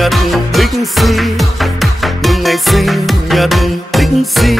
nhật bích si mừng ngày sinh nhật bích si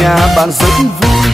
nhà bạn rất vui.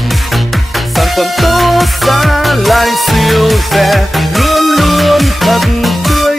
Sản phẩm tốt, giá lại siêu rẻ, luôn luôn thật tươi.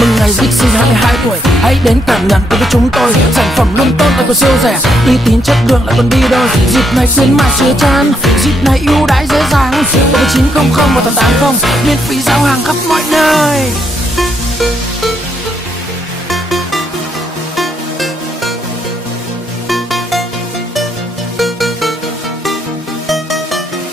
Mừng ngày Dixie 22 tuổi. Hãy đến cảm nhận cùng với chúng tôi. Sản phẩm luôn tốt lại còn siêu rẻ. Uy tín chất lượng lại còn đi đôi. Dịp này khuyến mại chứa chan. Dịp này ưu đãi dễ dàng. Với 900 và 880 Miễn phí giao hàng khắp mọi nơi.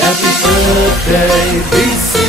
Happy birthday,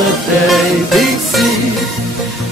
BC. Happy birthday, BC.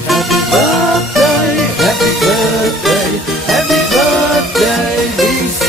Happy birthday, happy birthday, happy birthday, BC.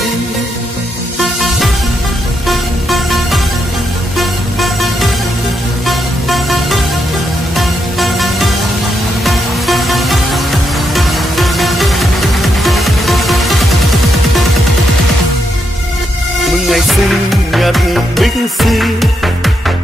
Mừng ngày sinh nhật Bixi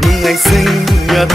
Mừng ngày sinh nhật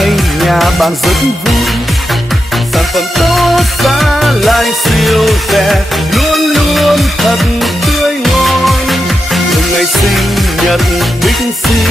nay nhà bạn rất vui. Sản phẩm tốt giá lại siêu rẻ, luôn luôn thật tươi ngon. Mừng ngày sinh nhật bích Bixi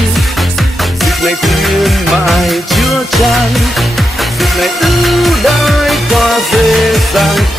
dịp này khuyên mại chưa chan dịp này ưu đãi qua dễ dàng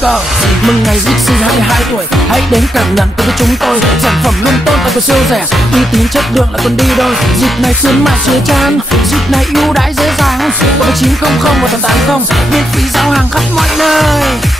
go Mừng ngày Dixie 22 tuổi. Hãy đến cảm nhận cùng với chúng tôi. Sản phẩm luôn tốt tại còn siêu rẻ. Uy tín chất lượng lại còn đi đôi. Dịp này khuyến mại chứa chan. Dịp này ưu đãi dễ dàng. Với 900 và 880 Miễn phí giao hàng khắp mọi nơi.